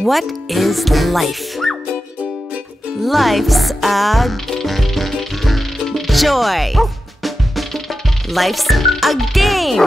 What is life? Life's a joy. Life's a game.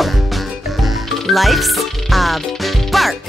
Life's a bark.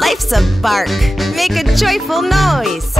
Life's a bark. Make a joyful noise.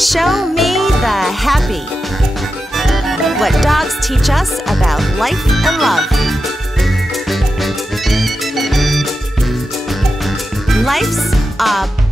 Show me the happy. What dogs teach us about life and love. Life's a